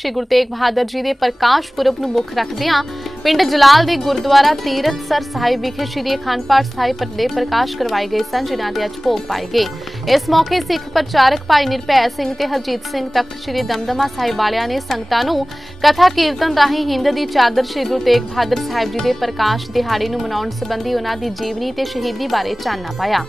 ਸ਼੍ਰੀ ਗੁਰੂ ਤੇਗ ਬਹਾਦਰ ਜੀ ਦੇ ਪ੍ਰਕਾਸ਼ ਪੁਰਬ ਨੂੰ ਮੁੱਖ ਰੱਖਦਿਆਂ ਪਿੰਡ ਜਲਾਲ ਦੇ ਗੁਰਦੁਆਰਾ ਤੀਰਥਸਰ ਸਾਹਿਬ ਵਿਖੇ ਸ਼੍ਰੀ ਅਖੰਡ ਪਾਠ ਸਾਹਿਬ ਦੇ ਪ੍ਰਕਾਸ਼ ਕਰਵਾਏ ਗਏ ਸਨ, ਜਿਨ੍ਹਾਂ ਦੇ ਅੱਜ ਭੋਗ ਪਾਏ ਗਏ। ਇਸ ਮੌਕੇ ਸਿੱਖ ਪ੍ਰਚਾਰਕ ਭਾਈ ਨਿਰਭੈ ਸਿੰਘ ਤੇ ਹਰਜੀਤ ਸਿੰਘ ਤਖਤ ਸ਼੍ਰੀ ਦਮਦਮਾ ਸਾਹਿਬ ਵਾਲਿਆਂ ਨੇ ਸੰਗਤਾਂ ਨੂੰ ਕਥਾ ਕੀਰਤਨ ਰਾਹੀਂ ਹਿੰਦ ਦੀ ਚਾਦਰ ਸ਼੍ਰੀ ਗੁਰੂ ਤੇਗ ਬਹਾਦਰ ਸਾਹਿਬ ਜੀ ਦੇ ਪ੍ਰਕਾਸ਼ ਦਿਹਾੜੇ ਨੂੰ ਮਨਾਉਣ ਸੰਬੰਧੀ ਉਹਨਾਂ ਦੀ ਜੀਵਨੀ ਤੇ ਸ਼ਹੀਦੀ ਬਾਰੇ ਚਾਨਣਾ ਪਾਇਆ।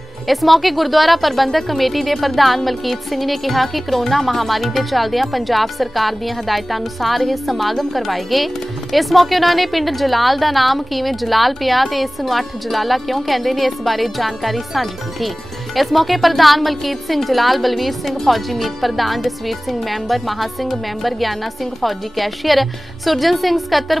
ਇਸ ਮੌਕੇ ਗੁਰਦੁਆਰਾ ਪ੍ਰਬੰਧਕ ਕਮੇਟੀ ਦੇ ਪ੍ਰਧਾਨ ਮਲਕੀਤ ਸਿੰਘ ਨੇ ਕਿਹਾ ਕਿ ਕਰੋਨਾ ਮਹਾਮਾਰੀ ਦੇ ਚੱਲਦਿਆਂ ਪੰਜਾਬ ਸਰਕਾਰ ਦੀਆਂ ਹਦਾਇਤਾਂ ਅਨੁਸਾਰ ਇਹ ਸਮਾਗਮ ਕਰਵਾਏ ਗਏ। ਇਸ ਮੌਕੇ ਉਹਨਾਂ ਨੇ ਪਿੰਡ ਜਲਾਲ ਦਾ ਨਾਮ ਕਿਵੇਂ ਜਲਾਲ ਪਿਆ ਤੇ ਇਸ ਨੂੰ ਅੱਠ ਜਲਾਲਾ ਕਿਉਂ ਕਹਿੰਦੇ ਨੇ ਇਸ ਬਾਰੇ ਜਾਣਕਾਰੀ ਸਾਂਝੀ ਕੀਤੀ। ਇਸ ਮੌਕੇ ਪ੍ਰਧਾਨ ਮਲਕੀਤ ਸਿੰਘ ਜਲਾਲ, ਬਲਵੀਰ ਸਿੰਘ ਫੌਜੀ ਮੀਤ ਪ੍ਰਧਾਨ, ਜਸਵੀਰ ਸਿੰਘ ਮੈਂਬਰ, ਮਹਾ ਸਿੰਘ ਮੈਂਬਰ, ਗਿਆਨਾ ਸਿੰਘ ਫੌਜੀ ਕੈਸ਼ੀਅਰ, ਸੁਰਜਨ ਸਿੰਘ ਸਕੱਤਰ,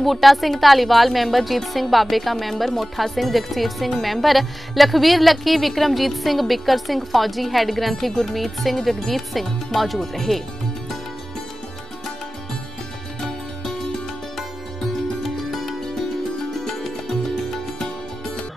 ਬੂਟਾ ਸਿੰਘ ਢਾਲੀਵਾਲ ਮੈਂਬਰ, ਜੀਤ ਸਿੰਘ ਬਾਬੇ ਕਾ member, Motha Singh Jagsir Singh member, Lakhvir Lucky, Vikramjit Singh Bikkar Singh ਫੌਜੀ ਹੈੱਡ ਗ੍ਰੰਥੀ ਗੁਰਮੀਤ ਸਿੰਘ ਜਗਜੀਤ ਸਿੰਘ ਮੌਜੂਦ ਰਹੇ।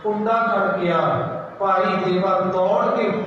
ਕੁੰਡਾ ਖੜ ਗਿਆ। ਭਾਈ ਦੇਵਾ ਦੌੜ ਕੇ,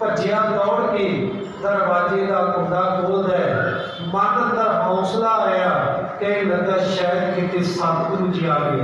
ਭੱਜਿਆ ਦੌੜ ਕੇ ਦਰਵਾਜ਼ੇ ਦਾ ਕੁੰਡਾ ਖੋਲਦਾ ਮਨ ਅੰਦਰ ਹੌਸਲਾ ਆਇਆ ਕਿ ਲੱਗਾ ਸ਼ਾਇਦ ਕਿਤੇ ਸਤਿਗੁਰੂ ਜੀ ਆ ਗਏ।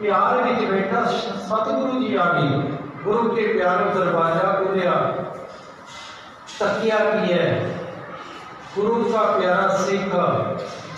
ਪਿਆਰ ਵਿੱਚ ਬੈਠਾ ਸਤਿਗੁਰੂ ਜੀ ਆ ਗਏ। ਗੁਰੂ ਕੇ ਪਿਆਰ ਦਰਵਾਜ਼ਾ ਖੋਲਿਆ ਤੱਕਿਆ ਕੀ ਹੈ? ਗੁਰੂ ਦਾ ਪਿਆਰਾ ਸਿੱਖ,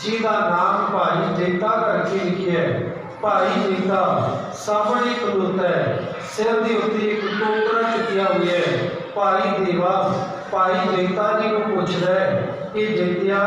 ਜਿਹਦਾ ਨਾਮ ਭਾਈ ਜੇਤਾ ਕਰਕੇ ਲਿਖਿਆ ਹੈ। ਭਾਈ ਜੇਤਾ ਸਾਹਮਣੇ ਖਲੋਤਾ ਹੈ, ਸਿਰ ਦੇ ਉੱਤੇ ਇੱਕ ਟੋਕਰਾ ਚੁੱਕਿਆ ਹੋਇਆ ਹੈ। ਭਾਈ ਦੇਵਾ, ਭਾਈ ਜੇਤਾ ਜੀ ਨੂੰ ਪੁੱਛਦਾ ਹੈ ਕਿ ਜੇਤਿਆ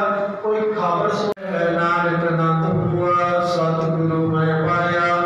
ਕੋਈ ਖਬਰ ਸੁਣ। ਹੈ ਨਾਨਕ ਨੰਦ ਹੁਆ ਸਤਿਗੁਰੂ ਮੈਂ ਪਾਇਆ।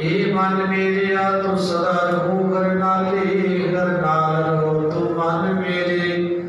ਏ ਮਨ ਮੇਰਿਆ, ਤੂੰ ਸਦਾ ਰਹੂ ਹਰ ਨਾਲੇ। ਹਰ ਨਾਲ ਰਹੋ ਤੂੰ ਮਨ ਮੇਰੇ।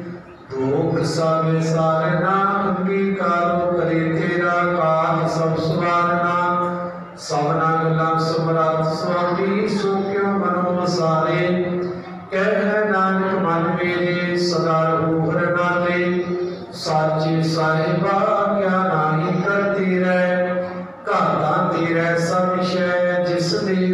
ਦੁਖ ਸਭ ਸਾਰਨਾ ਅੰਗੀਕਾਰੋ ਸਭਨਾ ਗੱਲਾਂ ਸਮਰੱਥ ਸੁਆਮੀ ਸੋ ਕਿਉ ਮਨੋ ਵਸਾਰੇ। ਕਹਿ ਨਾਨਕ ਮਨ ਮੇਰੇ, ਸਦਾ ਰਹੂ ਹਰ ਨਾਲੇ ਸਾਚੇ ਸਾਹਿਬਾ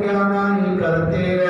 ਸਾਹਿਬੋ ਕਿਆ ਨਾਹੀ ਕਰਤੇ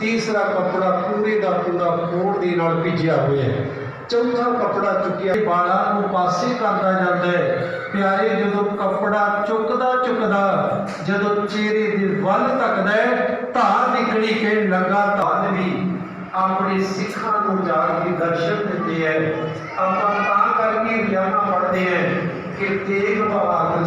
ਤੀਸਰਾ ਕੱਪੜਾ ਪੂਰੇ ਦਾ ਪੂਰਾ ਖੂਨ ਦੇ ਨਾਲ ਭਿੱਜਿਆ ਹੋਇਆ ਹੈ। ਚੌਥਾ ਕਪੜਾ ਚੁੱਕਿਆ ਬਾਲਾਂ ਨੂੰ ਪਾਸੇ ਕਰਦਾ ਜਾਂਦਾ ਹੈ। ਪਿਆਰੇ, ਜਦੋਂ ਕਪੜਾ ਚੁੱਕਦਾ ਚੁੱਕਦਾ, ਜਦੋਂ ਚਿਹਰੇ ਦੇ ਵੱਲ ਤੱਕਦਾ ਹੈ ਧਾਰ ਨਿਕਲੀ ਕੇ ਲੱਗਾ ਧੰਨ ਵੀ ਆਪਣੇ ਸਿੱਖਾਂ ਨੂੰ ਜਾ ਕੇ ਦਰਸ਼ਨ ਦਿੰਦੇ ਹੈ। ਆਪਾਂ ਤਾਂ ਕਰਕੇ ਗਿਆਨਾ ਪੜਦੇ ਹੈ ਕਿ ਤੇਗ ਬਹਾਦਰ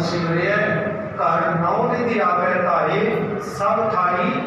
ਸਿੰਘ ਰਿਆ ਘਰ ਨੌ ਦੀ ਆਵੇ ਧਾਰੇ, ਸਭ ਥਾਈ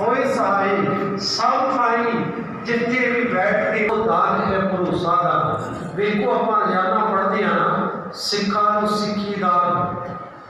ਹੋਏ ਸਹਾਈ ਸਭ ਥਾਈ ਜਿੱਥੇ ਵੀ ਬੈਠ ਕੇ ਉਹ ਦਾਨ ਹੈ, ਭਰੋਸਾ ਦਾ। ਵੇਖੋ ਆਪਾਂ ਰਿਆਨਾ ਪੜਦੇ ਆ ਸਿੱਖਾਂ ਨੂੰ ਸਿੱਖੀ ਦਾਨ,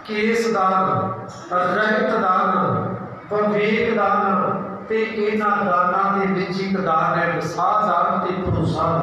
ਕੇਸ ਦਾਨ ਰਹਿਤ ਦਾਨ, ਵਿਵੇਕ ਦਾਨ ਤੇ ਇਹਨਾਂ ਦਾਨਾਂ ਦੇ ਵਿੱਚ ਇੱਕ ਦਾਨ ਹੈ ਵਿਸਾਹ ਦਾਨ ਤੇ ਭਰੋਸਾ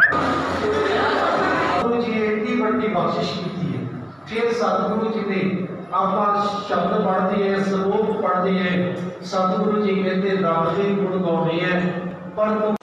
ਗੁਰੂ ਜੀ ਇੰਨੀ ਵੱਡੀ ਬਖਸ਼ਿਸ਼ ਕੀਤੀ ਹੈ। ਫਿਰ ਸਤਿਗੁਰੂ ਜੀ ਨੇ ਆਪਾਂ ਸ਼ਬਦ ਪੜ੍ਹਦੇ ਹੈ ਸਰੂਪ ਪੜ੍ਹਦੇ ਹੈ, ਸਤਿਗੁਰੂ ਜੀ ਕਹਿੰਦੇ ਰੱਬ ਦੇ ਗੁਣ ਗਾਉਣੇ ਹੈ ਪਰ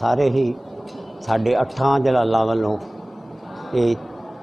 ਸਾਰੇ ਹੀ ਸਾਡੇ ਅੱਠਾਂ ਜਲਾਲਾਂ ਵੱਲੋਂ ਇਹ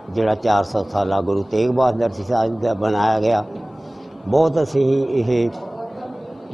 ਜਿਹੜਾ 400 ਸਾਲਾ ਗੁਰੂ ਤੇਗ ਬਹਾਦਰ ਜੀ ਸਾਹਿਬ ਦਾ ਬਣਾਇਆ ਗਿਆ। ਬਹੁਤ ਅਸੀਂ ਇਹ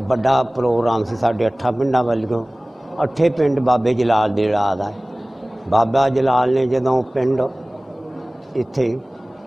ਵੱਡਾ ਪ੍ਰੋਗਰਾਮ ਸੀ ਸਾਡੇ ਅੱਠਾਂ ਪਿੰਡਾਂ ਵੱਲੋਂ। ਅੱਠੇ ਪਿੰਡ ਬਾਬੇ ਜਲਾਲ ਦੇ ਰਾਜ ਦਾ। ਬਾਬਾ ਜਲਾਲ ਨੇ ਜਦੋਂ ਪਿੰਡ ਇੱਥੇ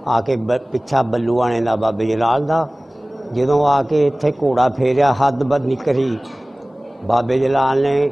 ਆ ਕੇ ਬ- ਪਿੱਛਾ ਬੱਲੂਆਣੇ ਦਾ ਬਾਬੇ ਜਲਾਲ ਦਾ, ਜਦੋਂ ਆ ਕੇ ਇੱਥੇ ਘੋੜਾ ਫੇਰਿਆ, ਹੱਦ ਬੱਦ ਨਿਕਰੀ ਬਾਬੇ ਜਲਾਲ ਨੇ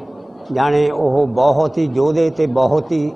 ਜਾਣੇ ਉਹ ਬਹੁਤ ਹੀ ਯੋਧੇ ਤੇ ਬਹੁਤ ਹੀ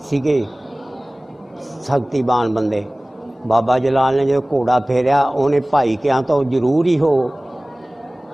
ਸੀਗੇ ਸ਼ਕਤੀਵਾਨ ਬੰਦੇ। ਬਾਬਾ ਜਲਾਲ ਨੇ ਜਦੋਂ ਘੋੜਾ ਫੇਰਿਆ, ਉਹਨੇ ਭਾਈ ਕਿਆਂ ਤੋਂ ਜ਼ਰੂਰ ਹੀ ਹੋ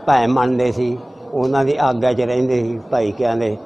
ਭੈ ਮੰਨਦੇ ਸੀ। ਉਹਨਾਂ ਦੀ ਆਗਿਆ 'ਚ ਰਹਿੰਦੇ ਸੀ ਭਾਈ ਕਿਆਂ ਦੇ।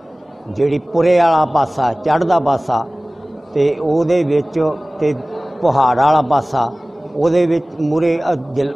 ਜਿਹੜੀ ਪੁਰੇ ਵਾਲਾ ਪਾਸਾ, ਚੜ੍ਹਦਾ ਪਾਸਾ ਤੇ ਉਹਦੇ ਵਿੱਚ ਤੇ ਪਹਾੜ ਵਾਲਾ ਪਾਸਾ, ਉਹਦੇ ਵਿੱਚ ਮੁਰੇ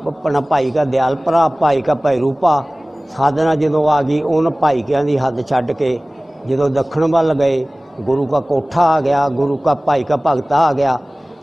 ਆਪਣਾ ਭਾਈ ਕਾ ਦਿਆਲਪਰਾ ਭਾਈ ਕਾ ਰੂਪਾ, ਸਾਧਨਾ ਜਦੋਂ ਆ ਗਈ, ਉਹਨਾਂ ਭਾਈਕਿਆਂ ਦੀ ਹੱਦ ਛੱਡ ਕੇ ਜਦੋਂ ਦੱਖਣ ਵੱਲ ਗਏ, ਗੁਰੂ ਕਾ ਕੋਠਾ ਆ ਗਿਆ, ਗੁਰੂ ਕਾ ਭਾਈ ਕਾ ਭਗਤਾ ਆ ਗਿਆ,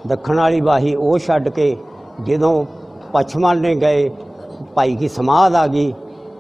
ਦੱਖਣ ਵਾਲੀ ਬਾਹੀ ਉਹ ਛੱਡ ਕੇ ਜਦੋਂ ਪੱਛਮਾਂ ਨੇ ਗਏ, ਭਾਈ ਕੀ ਸਮਾਧ ਆ ਗਈ,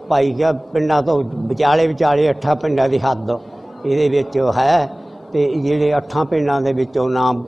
ਭਾਈ ਕਿਆ ਪਿੰਡਾਂ ਤੋਂ ਵਿਚਾਲੇ ਵਿਚਾਲੇ ਅੱਠਾਂ ਪਿੰਡਾਂ ਦੀ ਹੱਦ ਇਹਦੇ ਵਿੱਚ ਹੈ ਤੇ ਜਿਹੜੇ ਅੱਠਾਂ ਪਿੰਡਾਂ ਦੇ ਵਿੱਚੋਂ ਨਾਮ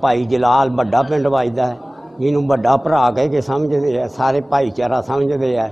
ਭਾਈ ਜਲਾਲ ਵੱਡਾ ਪਿੰਡ ਵੱਜਦਾ ਹੈ ਜਿਹਨੂੰ ਵੱਡਾ ਭਰਾ ਕਹਿ ਕੇ ਸਮਝਦੇ ਆ ਸਾਰੇ ਭਾਈਚਾਰਾ ਸਮਝਦੇ ਆ।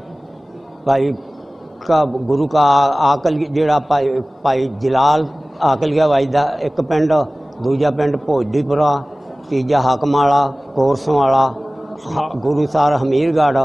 ਭਾਈ ਕਾ ਗੁਰੂ ਕਾ ਆਕਲ ਜਿਹੜਾ ਭਾਈ ਭਾਈ ਜਲਾਲ ਆਕਲੀਆ ਵੱਜਦਾ ਇੱਕ ਪਿੰਡ ਦੂਜਾ ਪਿੰਡ ਭੋਜਦੀਪੁਰਾ ਤੀਜਾ ਹਕਮਾਲਾ ਕੋਰਸ ਵਾਲਾ ਹ- ਗੁਰੂਸਰ ਹਮੀਰਗੜ੍ਹ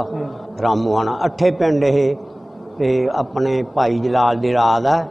ਰਾਮੂਆਣਾ। ਅੱਠੇ ਪਿੰਡ ਇਹ ਤੇ ਆਪਣੇ ਭਾਈ ਜਲਾਲ ਦੀ ਰਾਤ ਹੈ।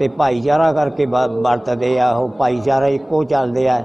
ਤੇ ਭਾਈਚਾਰਾ ਕਰਕੇ ਵ ਵਰਤਦੇ ਆ, ਉਹ ਭਾਈਚਾਰਾ ਇੱਕੋ ਚੱਲਦੇ ਆ।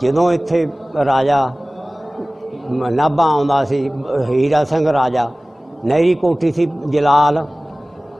ਜਦੋਂ ਇੱਥੇ ਰਾਜਾ ਮ- ਨਾਭਾ ਆਉਂਦਾ ਸੀ, ਹੀਰਾ ਸਿੰਘ ਰਾਜਾ, ਨਹਿਰੀ ਕੋਠੀ ਸੀ ਜਲਾਲ,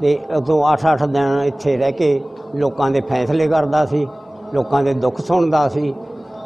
ਤੇ ਉਦੋਂ 8-8 ਦਿਨ ਇੱਥੇ ਰਹਿ ਕੇ ਲੋਕਾਂ ਦੇ ਫੈਸਲੇ ਕਰਦਾ ਸੀ, ਲੋਕਾਂ ਦੇ ਦੁੱਖ ਸੁਣਦਾ ਸੀ।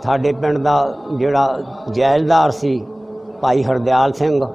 ਸਾਡੇ ਪਿੰਡ ਦਾ ਜਿਹੜਾ ਜੈਲਦਾਰ ਸੀ, ਭਾਈ ਹਰਦਿਆਲ ਸਿੰਘ,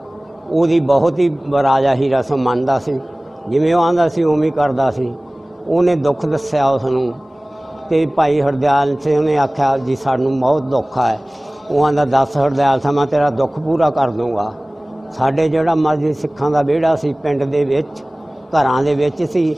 ਉਹਦੀ ਬਹੁਤ ਹੀ ਰਾਜਾ ਹੀਰਾ ਸਿੰਘ ਮੰਨਦਾ ਸੀ। ਜਿਵੇਂ ਉਹ ਆਂਦਾ ਸੀ, ਉਵੇਂ ਹੀ ਕਰਦਾ ਸੀ। ਉਹਨੇ ਦੁੱਖ ਦੱਸਿਆ ਉਸ ਨੂੰ ਤੇ ਭਾਈ ਹਰਦਿਆਲ ਸਿੰਘ ਨੇ ਆਖਿਆ, ਜੀ, ਸਾਨੂੰ ਬਹੁਤ ਦੁੱਖ ਹੈ ਉਹ ਦਾ ਦੱਸ ਹਰਦਿਆਲ ਸਿੰਘ ਤੇਰਾ ਦੁੱਖ ਪੂਰਾ ਕਰ ਦੂੰਗਾ ਸਾਡੇ ਜਿਹੜਾ ਮਰਜ਼ੀ ਸਿੱਖਾਂ ਦਾ ਵਿਹੜਾ ਸੀ, ਪਿੰਡ ਦੇ ਵਿੱਚ, ਘਰਾਂ ਦੇ ਵਿੱਚ ਸੀ,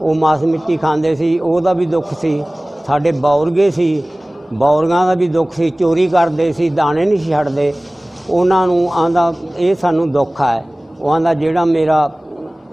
ਉਹ ਮਾਸ ਮਿੱਟੀ ਖਾਂਦੇ ਸੀ, ਉਹਦਾ ਵੀ ਦੁੱਖ ਸੀ। ਸਾਡੇ ਬੌਰਗੇ ਸੀ, ਬੌਰਗਾਂ ਦਾ ਵੀ ਦੁੱਖ ਸੀ, ਚੋਰੀ ਕਰਦੇ ਸੀ, ਦਾਣੇ ਨਹੀਂ ਛੱਡਦੇ। ਉਹਨਾਂ ਨੂੰ ਆਂਦਾ, ਇਹ ਸਾਨੂੰ ਦੁੱਖ ਹੈ ਉਹ ਆਂਦਾ, ਜਿਹੜਾ ਮੇਰਾ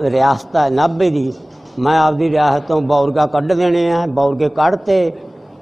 ਰਿਆਸਤ ਹੈ ਨਾਭੇ ਦੀ ਮੈਂ ਆਪਦੀ ਰਿਆਸਤ ਤੋਂ ਬੌਰਗਾ ਕੱਢ ਦੇਣੇ ਆ, ਬੌਰਗੇ ਕੱਢਤੇ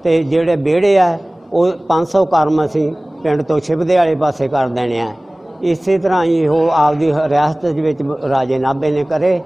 ਤੇ ਜਿਹੜੇ ਵਿਹੜੇ ਆ, ਉਹ 500 ਕਰਮ ਅਸੀਂ ਪਿੰਡ ਤੋਂ ਛਿਪਦੇ ਵਾਲੇ ਪਾਸੇ ਕਰ ਦੇਣੇ ਆ। ਇਸੇ ਤਰ੍ਹਾਂ ਹੀ ਉਹ ਆਪਦੀ ਰਿਆਸਤ ਦੇ ਵਿੱਚ ਰਾਜੇ ਨਾਭੇ ਨੇ ਕਰੇ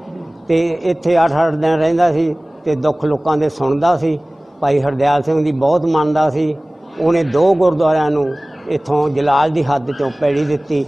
ਤੇ ਇੱਥੇ 8-8 ਦਿਨ ਰਹਿੰਦਾ ਸੀ ਤੇ ਦੁੱਖ ਲੋਕਾਂ ਦੇ ਸੁਣਦਾ ਸੀ। ਭਾਈ ਹਰਦਿਆਲ ਸਿੰਘ ਦੀ ਬਹੁਤ ਮੰਨਦਾ ਸੀ। ਉਹਨੇ ਦੋ ਗੁਰਦੁਆਰਿਆਂ ਨੂੰ ਇੱਥੋਂ ਜਲਾਲ ਦੀ ਹੱਦ ਚੋਂ ਪੈੜੀ ਦਿੱਤੀ।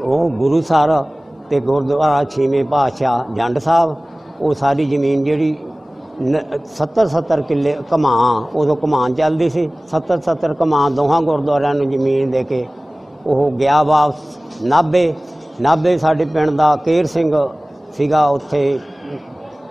ਉਹ ਗੁਰੂ ਸਰ ਤੇ ਗੁਰਦੁਆਰਾ ਛੇਵੇਂ ਪਾਤਸ਼ਾਹ ਜੰਡ ਸਾਹਿਬ ਉਹ ਸਾਰੀ ਜ਼ਮੀਨ ਜਿਹੜੀ 70 70 ਕਿੱਲੇ ਕਮਾਂ, ਉਦੋਂ ਕਮਾਨ ਚੱਲਦੀ ਸੀ। 70 70 ਕਮਾਂ ਦੋਹਾਂ ਗੁਰਦੁਆਰਿਆਂ ਨੂੰ ਜ਼ਮੀਨ ਦੇ ਕੇ ਉਹ ਗਿਆ ਵਾਪਸ ਨਾਭੇ। ਨਾਭੇ ਸਾਡੇ ਪਿੰਡ ਦਾ ਕੇਰ ਸਿੰਘ ਸੀਗਾ ਉੱਥੇ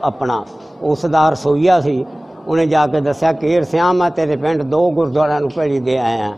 ਆਪਣਾ। ਉਸ ਦਾ ਰਸੋਈਆ ਸੀ। ਉਹਨੇ ਜਾ ਕੇ ਦੱਸਿਆ, ਕੇਰ ਸਿਆਂ ਮੈਂ ਤੇਰੇ ਪਿੰਡ ਦੋ ਗੁਰਦੁਆਰਿਆਂ ਨੂੰ ਭੇੜੀ ਦੇ ਆਇਆ।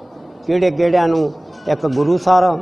ਕਿਹੜੇ ਕਿਹੜਿਆਂ ਨੂੰ? ਇੱਕ ਗੁਰੂ ਸਰ,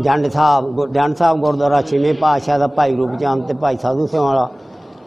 ਜੰਡ ਸਾਹਿਬ ਗੁਰ- ਜੰਡ ਸਾਹਿਬ ਗੁਰਦੁਆਰਾ ਛੇਵੇਂ ਪਾਤਸ਼ਾਹ ਦਾ ਭਾਈ ਰੂਪ ਚੰਦ ਤੇ ਭਾਈ ਸਾਧੂ ਸਿੰਘ ਵਾਲਾ।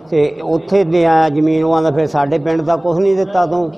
ਤੇ ਉੱਥੇ ਦੇ ਆਇਆ ਜ਼ਮੀਨ, ਉਹ ਆਂਦਾ ਫਿਰ ਸਾਡੇ ਪਿੰਡ ਦਾ ਕੁਝ ਨਹੀਂ ਦਿੱਤਾ ਤੂੰ।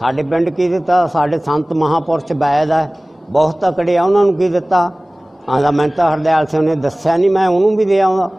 ਸਾਡੇ ਪਿੰਡ ਕੀ ਦਿੱਤਾ? ਸਾਡੇ ਸੰਤ ਮਹਾਪੁਰਸ਼ ਬੈਦ ਹੈ ਬਹੁਤ ਤਕੜੇ ਆ, ਉਹਨਾਂ ਨੂੰ ਕੀ ਦਿੱਤਾ? ਆਂਦਾ ਮੈਂ ਤਾਂ ਹਰਦਿਆਲ ਸਿੰਘ ਨੇ ਦੱਸਿਆ ਨਹੀਂ, ਮੈਂ ਉਹਨੂੰ ਵੀ ਦੇ ਆਉਂਦਾ।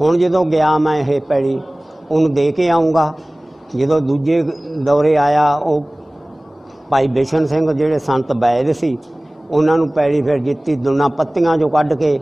ਹੁਣ ਜਦੋਂ ਗਿਆ ਮੈਂ ਇਹ ਪੈੜੀ ਉਹਨੂੰ ਦੇ ਕੇ ਆਉਂਗਾ। ਜਦੋਂ ਦੂਜੇ ਦੌਰੇ ਆਇਆ, ਉਹ ਭਾਈ ਬਿਸ਼ਨ ਸਿੰਘ ਜਿਹੜੇ ਸੰਤ ਬੈਦ ਸੀ, ਉਹਨਾਂ ਨੂੰ ਪੈੜੀ ਫਿਰ ਜਿੱਤੀ ਦੁਨਾ ਪੱਤੀਆਂ ਚੋਂ ਕੱਢ ਕੇ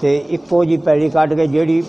ਤੇ ਇੱਕੋ ਜੀ ਪੈੜੀ ਕੱਢ ਕੇ ਜਿਹੜੀ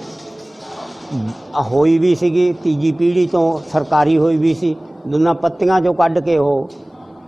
ਹੋਈ ਵੀ ਸੀਗੀ, ਤੀਜੀ ਪੀੜ੍ਹੀ ਤੋਂ ਸਰਕਾਰੀ ਹੋਈ ਵੀ ਸੀ। ਦੋਨਾਂ ਪੱਤੀਆਂ ਚੋਂ ਕੱਢ ਕੇ ਉਹ,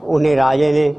ਉਹਨੇ ਰਾਜੇ ਨੇ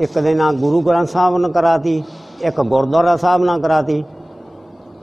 ਇੱਕ ਦੇ ਨਾਲ ਗੁਰੂ ਗ੍ਰੰਥ ਸਾਹਿਬ ਨਾਲ ਕਰਾਤੀ, ਇੱਕ ਗੁਰਦੁਆਰਾ ਸਾਹਿਬ ਨਾਲ ਕਰਾਤੀ।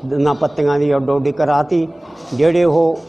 ਦੋਨਾਂ ਪੱਤੀਆਂ ਦੀ ਅੱਡੋ ਅੱਡੀ ਕਰਾਤੀ, ਜਿਹੜੇ ਉਹ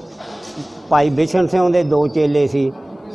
ਭਾਈ ਬਿਸ਼ਨ ਸਿੰਘ ਦੇ ਦੋ ਚੇਲੇ ਸੀ,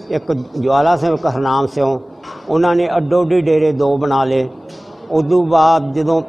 ਇੱਕ ਜਵਾਲਾ ਸਿੰਘ, ਇੱਕ ਹਰਨਾਮ ਸਿੰਘ। ਉਹਨਾਂ ਨੇ ਅੱਡੋ ਅੱਡੀ ਡੇਰੇ ਦੋ ਬਣਾ ਲਏ। ਉਦੋਂ ਬਾਅਦ ਜਦੋਂ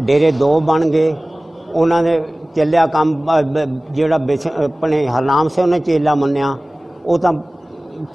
ਡੇਰੇ ਦੋ ਬਣ ਗਏ ਉਹਨਾਂ ਨੇ ਚੱਲਿਆ ਕੰਮ ਜਿਹੜਾ ਬਿਸ਼, ਆਪਣੇ ਹਰਨਾਮ ਸਿੰਘ ਨੇ ਚੇਲਾ ਮੰਨਿਆ, ਉਹ ਤਾਂ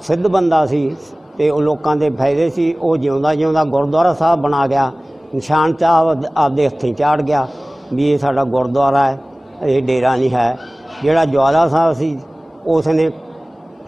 ਸਿੱਧ ਬੰਦਾ ਸੀ ਤੇ ਉਹ ਲੋਕਾਂ ਦੇ ਫਾਇਦੇ ਸੀ, ਉਹ ਜਿਉਂਦਾ ਜਿਉਂਦਾ ਗੁਰਦੁਆਰਾ ਸਾਹਿਬ ਬਣਾ ਗਿਆ, ਨਿਸ਼ਾਨ ਸਾਹਿਬ ਆਪਦੇ ਹੱਥੀਂ ਚਾੜ ਗਿਆ ਵੀ ਇਹ ਸਾਡਾ ਗੁਰਦੁਆਰਾ ਹੈ, ਇਹ ਡੇਰਾ ਨਹੀਂ ਹੈ। ਜਿਹੜਾ ਜਵਾਲਾ ਸਾਹਿਬ ਸੀ ਉਸ ਨੇ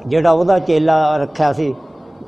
ਜਿਹੜਾ ਉਹਦਾ ਚੇਲਾ ਰੱਖਿਆ ਸੀ,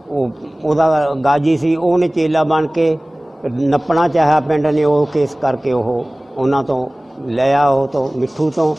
ਉਹ, ਉਹਦਾ ਗਾਜੀ ਸੀ, ਉਹਨੇ ਚੇਲਾ ਬਣ ਕੇ ਨੱਪਣਾ ਚਾਹਿਆ ਪਿੰਡ ਨੇ, ਉਹ ਕੇਸ ਕਰਕੇ ਉਹ, ਉਹਨਾਂ ਤੋਂ ਲਿਆ ਉਹ ਤੋਂ, ਮਿੱਠੂ ਤੋਂ।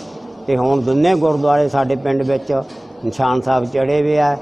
ਤੇ ਹੁਣ ਦੋਨੇ ਗੁਰਦੁਆਰੇ ਸਾਡੇ ਪਿੰਡ ਵਿੱਚ ਨਿਸ਼ਾਨ ਸਾਹਿਬ ਚੜੇ ਹੋਏ ਆ।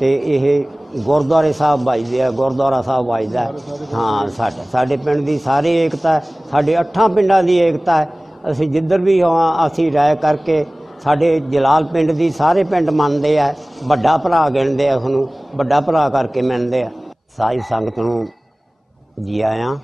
ਤੇ ਇਹ ਗੁਰਦੁਆਰੇ ਸਾਹਿਬ ਵੱਜਦੇ ਆ, ਗੁਰਦੁਆਰਾ ਸਾਹਿਬ ਵੱਜਦਾ। ਹਾਂ, ਸਾਡੇ ਸਾਡੇ ਪਿੰਡ ਦੀ ਸਾਰੀ ਏਕਤਾ, ਸਾਡੇ ਅੱਠਾਂ ਪਿੰਡਾਂ ਦੀ ਏਕਤਾ ਹੈ। ਅਸੀਂ ਜਿੱਧਰ ਵੀ ਹੋਵਾਂ, ਅਸੀਂ ਰਾਏ ਕਰਕੇ ਸਾਡੇ ਜਲਾਲ ਪਿੰਡ ਦੀ ਸਾਰੇ ਪਿੰਡ ਮੰਨਦੇ ਆ। ਵੱਡਾ ਭਰਾ ਗਿਣਦੇ ਆ ਉਸਨੂੰ ਵੱਡਾ ਭਰਾ ਕਰਕੇ ਮੰਨਦੇ ਆ। ਸਾਰੀ ਸੰਗਤ ਨੂੰ ਜੀ ਆਇਆਂ।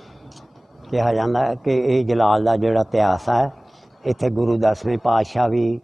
ਕਿਹਾ ਜਾਂਦਾ ਹੈ ਕਿ ਇਹ ਜਲਾਲ ਦਾ ਜਿਹੜਾ ਇਤਿਹਾਸ ਹੈ, ਇੱਥੇ ਗੁਰੂ ਦਸਵੇਂ ਪਾਤਸ਼ਾਹ ਵੀ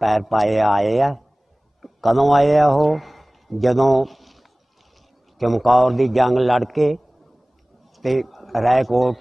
ਪੈਰ ਪਾਏ ਆਏ ਆ। ਕਦੋਂ ਆਏ ਆ ਉਹ? ਜਦੋਂ ਚਮਕੌਰ ਦੀ ਜੰਗ ਲੜ ਕੇ ਤੇ ਰਾਏਕੋਟ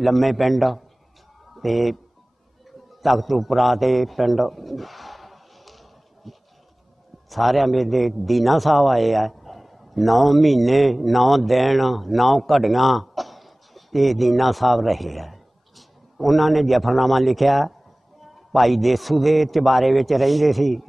ਲੰਮੇ ਪਿੰਡ ਤੇ ਤਖਤੂਪੁਰਾ ਤੇ ਪਿੰਡ ਸਾਰਿਆਂ ਦੇ ਦੀਨਾ ਸਾਹਿਬ ਆਏ ਆ। 9 ਮਹੀਨੇ 9 ਦਿਨ 9 ਘੜੀਆਂ ਤੇ ਦੀਨਾ ਸਾਹਿਬ ਰਹੇ ਹੈ ਉਹਨਾਂ ਨੇ ਜਫਰਨਾਮਾ ਲਿਖਿਆ, ਭਾਈ ਦੇਸੂ ਦੇ ਚਬਾਰੇ ਵਿੱਚ ਰਹਿੰਦੇ ਸੀ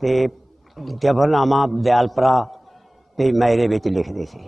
ਤੇ ਜਫਰਨਾਮਾ ਦਿਆਲਪੁਰਾ ਤੇ ਮੈਰੇ ਵਿੱਚ ਲਿਖਦੇ ਸੀ।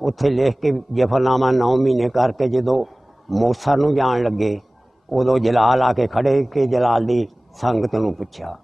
ਉੱਥੇ ਲਿਖ ਕੇ ਜਫਰਨਾਮਾ 9 ਮਹੀਨੇ ਕਰਕੇ ਜਦੋਂ ਮੋਸਰ ਨੂੰ ਜਾਣ ਲੱਗੇ, ਉਦੋਂ ਜਲਾਲ ਆ ਕੇ ਖੜੇ ਕਿ ਜਲਾਲ ਦੀ ਸੰਗਤ ਨੂੰ ਪੁੱਛਿਆ,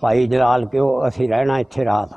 ਭਾਈ ਜਲਾਲ, ਕਿਉਂ ਅਸੀਂ ਰਹਿਣਾ ਇੱਥੇ ਰਾਤ?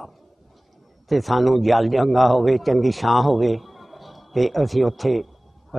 ਤੇ ਸਾਨੂੰ ਜਲ ਜੰਗਾ ਹੋਵੇ, ਚੰਗੀ ਛਾਂ ਹੋਵੇ ਤੇ ਅਸੀਂ ਉੱਥੇ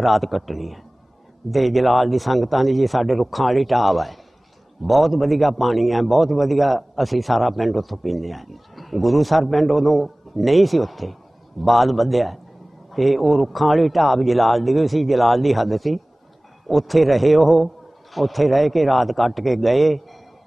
ਰਾਤ ਕੱਟਣੀ ਹੈ। ਦੇ ਜਲਾਲ ਦੀ ਸੰਗਤਾਂ ਦੀ ਜੀ ਸਾਡੇ ਰੁੱਖਾਂ ਵਾਲੀ ਢਾਬ ਹੈ। ਬਹੁਤ ਵਧੀਆ ਪਾਣੀ ਹੈ, ਬਹੁਤ ਵਧੀਆ ਅਸੀਂ ਸਾਰਾ ਪਿੰਡ ਉੱਥੋਂ ਪੀਂਦੇ ਹਾਂ। ਗੁਰੂ ਸਰ ਪਿੰਡ ਉਦੋਂ ਨਹੀਂ ਸੀ ਉੱਥੇ ਬਾਦ ਵਧਿਆ। ਤੇ ਉਹ ਰੁੱਖਾਂ ਵਾਲੀ ਢਾਬ ਜਲਾਲ ਦੀ ਸੀ, ਜਲਾਲ ਦੀ ਹੱਦ ਸੀ। ਉੱਥੇ ਰਹੇ ਉਹ, ਉੱਥੇ ਰਹਿ ਕੇ ਰਾਤ ਕੱਟ ਕੇ ਗਏ।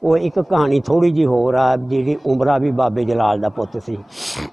ਉਹ ਇੱਕ ਕਹਾਣੀ ਥੋੜੀ ਜੀ ਹੋਰ ਆ ਜਿਹੜੀ ਉਮਰਾ ਵੀ ਬਾਬੇ ਜਲਾਲ ਦਾ ਪੁੱਤ ਸੀ।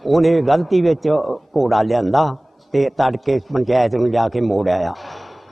ਉਹਨੇ ਗਲਤੀ ਵਿੱਚ ਘੋੜਾ ਲਿਆਂਦਾ। ਤੇ ਤੜਕੇ ਪੰਚਾਇਤ ਨੂੰ ਜਾ ਕੇ ਮੋੜ ਆਇਆ।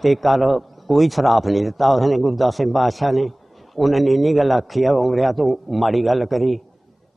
ਤੇ ਕੱਲ ਕੋਈ ਸ਼ਰਾਫ ਨਹੀਂ ਦਿੱਤਾ ਉਸਨੇ ਗੁਰਦਾਸ ਸਿੰਘ ਬਾਦਸ਼ਾਹ ਨੇ। ਉਹਨਾਂ ਨੇ ਇੰਨੀ ਗੱਲ ਆਖੀ ਆ ਉਮਰਿਆ ਤੂੰ ਮਾੜੀ ਗੱਲ ਕਰੀ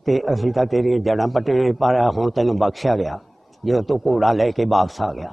ਤੇ ਅਸੀਂ ਤਾਂ ਤੇਰੀਆਂ ਜੜਾਂ ਪੱਟਣੇ ਪਰ ਹੁਣ ਤੈਨੂੰ ਬਖਸ਼ਿਆ ਗਿਆ। ਜਦੋਂ ਤੂੰ ਘੋੜਾ ਲੈ ਕੇ ਵਾਪਸ ਆ ਗਿਆ।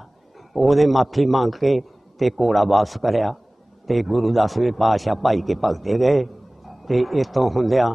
ਉਹਨੇ ਮਾਫੀ ਮੰਗ ਕੇ ਤੇ ਘੋੜਾ ਵਾਪਸ ਕਰਿਆ ਤੇ ਗੁਰੂ ਦਸਵੇਂ ਪਾਤਸ਼ਾਹ ਭਾਈ ਕੇ ਭਗਤੇ ਗਏ ਤੇ ਇੱਥੋਂ ਹੁੰਦਿਆਂ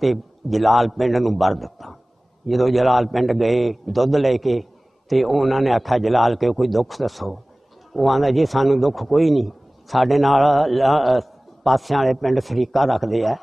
ਤੇ ਜਲਾਲ ਪਿੰਡ ਨੂੰ ਵਰ ਦਿੱਤਾ। ਜਦੋਂ ਜਲਾਲ ਪਿੰਡ ਗਏ, ਦੁੱਧ ਲੈ ਕੇ ਤੇ ਉਹਨਾਂ ਨੇ ਆਖਿਆ ਜਲਾਲ ਕੇ ਕੋਈ ਦੁੱਖ ਦੱਸੋ। ਉਹ ਆਂਦਾ ਜੀ, ਸਾਨੂੰ ਦੁੱਖ ਕੋਈ ਨਹੀਂ। ਸਾਡੇ ਨਾਲ ਪਾਸਿਆਂ ਵਾਲੇ ਪਿੰਡ ਸ਼ਰੀਕਾ ਰੱਖਦੇ ਆ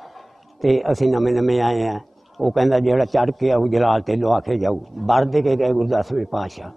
ਤੇ ਅਸੀਂ ਨਵੇਂ ਨਵੇਂ ਆਏ ਆ। ਉਹ ਕਹਿੰਦਾ, ਜਿਹੜਾ ਚੜ ਕੇ ਆਊ, ਜਲਾਲ ਤੇ ਲਵਾ ਕੇ ਜਾਊ। ਵਰ ਦੇ ਕੇ ਗਏ ਗੁਰੂ ਦਸਵੇਂ ਪਾਤਸ਼ਾਹ।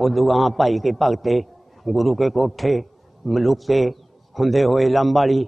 ਉਦੋਂ ਆ ਭਾਈ ਕੇ ਭਗਤੇ ਗੁਰੂ ਕੇ ਕੋਠੇ, ਮਲੂਕੇ, ਹੁੰਦੇ ਹੋਏ ਲੰਬਾਲੀ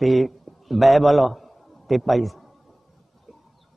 ਤੇ ਬਾਈਬਲ ਤੇ ਭਾਈ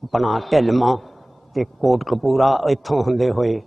ਆਪਣਾ ਢਿਲਮਾ ਤੇ ਕੋਟ ਕਪੂਰਾ ਇੱਥੋਂ ਹੁੰਦੇ ਹੋਏ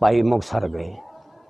ਭਾਈ ਮੁਕਤਸਰ ਗਏ।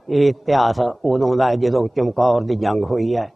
ਇਹ ਇਤਿਹਾਸ ਉਦੋਂ ਦਾ ਹੈ ਜਦੋਂ ਚਮਕੌਰ ਦੀ ਜੰਗ ਹੋਈ ਹੈ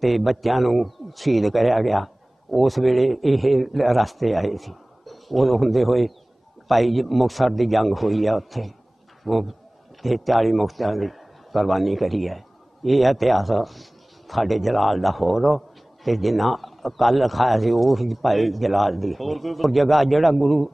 ਤੇ ਬੱਚਿਆਂ ਨੂੰ ਸ਼ਹੀਦ ਕਰਿਆ ਗਿਆ। ਉਸ ਵੇਲੇ ਇਹ ਰਸਤੇ ਆਏ ਸੀ। ਉਦੋਂ ਹੁੰਦੇ ਹੋਏ ਭਾਈ ਜੀ ਮੁਕਤਸਰ ਦੀ ਜੰਗ ਹੋਈ ਹੈ ਉੱਥੇ। ਉਹ ਤੇ 40 ਮੁਕਤਾਂ ਦੀ ਕੁਰਬਾਨੀ ਕਰੀ ਹੈ। ਇਹ ਇਤਿਹਾਸ ਸਾਡੇ ਜਲਾਲ ਦਾ ਹੋਰ ਤੇ ਜਿੰਨਾ ਕੱਲ ਲਿਖਾਇਆ ਸੀ ਉਹ ਭਾਈ ਜਲਾਲ ਦੀ ਹੋਰ ਜਗ੍ਹਾ ਜਿਹੜਾ ਗੁਰੂ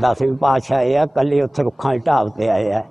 ਦਸਵੇਂ ਪਾਤਸ਼ਾਹ ਆਏ ਆ ਕੱਲੇ ਉੱਥੇ ਰੁੱਖਾਂ ਦੀ ਢਾਬ ਤੇ ਆਏ ਆ।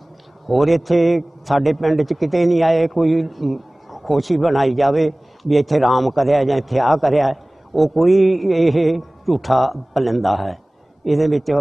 ਹੋਰ ਇੱਥੇ ਸਾਡੇ ਪਿੰਡ 'ਚ ਕਿਤੇ ਨਹੀਂ ਆਏ ਕੋਈ ਮ, ਖੁਸ਼ੀ ਬਣਾਈ ਜਾਵੇ ਵੀ ਇੱਥੇ ਰਾਮ ਕਰਿਆ ਜਾਂ ਇੱਥੇ ਆ ਕਰਿਆ। ਉਹ ਕੋਈ ਇਹ ਝੂਠਾ ਪਲੰਦਾ ਹੈ। ਇਹਦੇ ਵਿੱਚ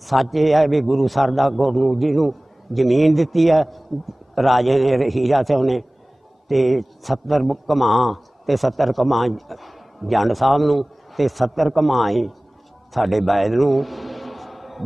ਸੱਚ ਇਹ ਹੈ ਵੀ ਗੁਰੂ ਸਰ ਦਾ ਗੁਰ ਨੂੰ ਜਿਹਨੂੰ ਜ਼ਮੀਨ ਦਿੱਤੀ ਹੈ ਰਾਜੇ ਨੇ ਹੀਰਾ ਤੇ ਉਹਨੇ ਤੇ 70 ਕਮਾ ਤੇ 70 ਕਮਾ ਜੰਡ ਸਾਹਿਬ ਨੂੰ ਤੇ 70 ਕਮਾਈ ਸਾਡੇ ਬੈਦ ਨੂੰ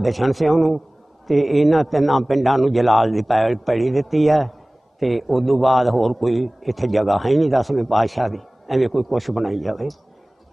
ਦਸ਼ਨ ਸਿੰਘ ਨੂੰ ਤੇ ਇਹਨਾਂ ਤਿੰਨਾਂ ਪਿੰਡਾਂ ਨੂੰ ਜਲਾਲ ਦੀ ਪੈ- ਪੈੜੀ ਦਿੱਤੀ ਹੈ ਤੇ ਉਦੋਂ ਬਾਅਦ ਹੋਰ ਕੋਈ ਇੱਥੇ ਜਗ੍ਹਾ ਹੈ ਨਹੀਂ ਦਸਵੇਂ ਪਾਤਸ਼ਾਹ ਦੀ, ਐਵੇਂ ਕੋਈ ਕੁਛ ਬਣਾਈ ਜਾਵੇ।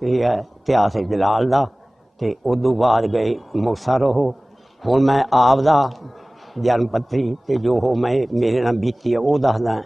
ਇਹ ਹੈ ਇਤਿਹਾਸ ਹੈ ਜਲਾਲ ਦਾ ਤੇ ਉਦੋਂ ਬਾਅਦ ਗਏ ਮੁਕਤਸਰ ਉਹ ਹੁਣ ਮੈਂ ਆਪ ਦਾ ਜਨਮ ਪੱਤਰੀ ਤੇ ਜੋ ਉਹ ਮੈਂ, ਮੇਰੇ ਨਾਲ ਬੀਤੀ ਹੈ, ਉਹ ਦੱਸਦਾ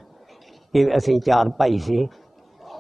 ਕਿ ਅਸੀਂ ਚਾਰ ਭਾਈ ਸੀ,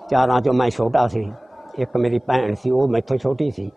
ਚਾਰਾਂ ਚੋਂ ਮੈਂ ਛੋਟਾ ਸੀ, ਇੱਕ ਮੇਰੀ ਭੈਣ ਸੀ, ਉਹ ਮੈਥੋਂ ਛੋਟੀ ਸੀ।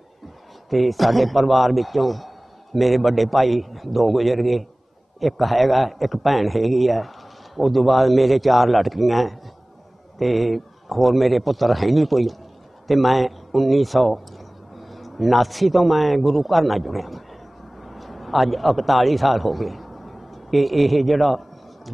ਤੇ ਸਾਡੇ ਪਰਿਵਾਰ ਵਿੱਚੋਂ ਮੇਰੇ ਵੱਡੇ ਭਾਈ ਦੋ ਗੁਜ਼ਰ ਗਏ, ਇੱਕ ਹੈਗਾ, ਇੱਕ ਭੈਣ ਹੈਗੀ ਹੈ ਉਸ ਤੋਂ ਬਾਅਦ ਮੇਰੇ ਚਾਰ ਲੜਕੀਆਂ ਹੈ ਤੇ ਹੋਰ ਮੇਰੇ ਪੁੱਤਰ ਹੈ ਨਹੀਂ ਕੋਈ। ਤੇ ਮੈਂ 1979 ਤੋਂ ਮੈਂ ਗੁਰੂ ਘਰ ਨਾਲ ਜੁੜਿਆ ਮੈਂ ਅੱਜ 41 ਸਾਲ ਹੋ ਗਏ ਕਿ ਇਹ ਜਿਹੜਾ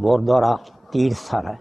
ਗੁਰਦੁਆਰਾ ਤੀਰਥਸਰ ਹੈ,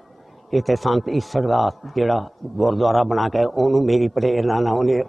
ਇੱਥੇ ਸੰਤ ਈਸਰ ਦਾ ਜਿਹੜਾ ਗੁਰਦੁਆਰਾ ਬਣਾ ਕੇ ਉਹਨੂੰ ਮੇਰੀ ਪ੍ਰੇਰਣਾ ਨਾਲ ਉਹਨੇ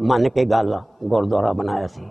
ਮੰਨ ਕੇ ਗੱਲ ਗੁਰਦੁਆਰਾ ਬਣਾਇਆ ਸੀ।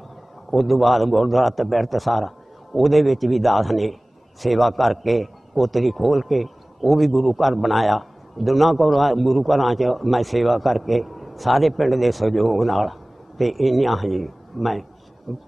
ਉਸ ਤੋਂ ਬਾਅਦ ਗੁਰਦੁਆਰਾ ਤਬਰਤ ਸਾਰਾ। ਉਹਦੇ ਵਿੱਚ ਵੀ ਦਾਸ ਨੇ ਸੇਵਾ ਕਰਕੇ ਕੋਤਰੀ ਖੋਲ ਕੇ ਉਹ ਵੀ ਗੁਰੂ ਘਰ ਬਣਾਇਆ। ਦੋਨਾਂ ਕੋਲ ਗੁਰੂ ਘਰਾਂ 'ਚ ਮੈਂ ਸੇਵਾ ਕਰਕੇ ਸਾਰੇ ਪਿੰਡ ਦੇ ਸਹਿਯੋਗ ਨਾਲ ਤੇ ਇੰਨੀਆਂ ਹੀ ਮੈਂ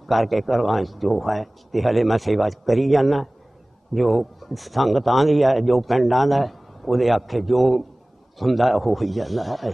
ਕਰਕੇ ਕਰਵਾ ਜੋ ਹੈ ਤੇ ਹਲੇ ਮੈਂ ਸੇਵਾ ਕਰੀ ਜਾਂਦਾ। ਜੋ ਸੰਗਤਾਂ ਦੀ ਹੈ ਜੋ ਪਿੰਡਾਂ ਦਾ ਉਹਦੇ ਆਖੇ ਜੋ ਹੁੰਦਾ ਉਹ ਹੋਈ ਜਾਂਦਾ ਹੈ।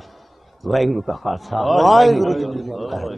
ਵਾਹਿਗੁਰੂ ਕਾ ਖਾਲਸਾ ਵਾਹਿਗੁਰੂ ਜੀ ਕੀ ਫਤਿਹ।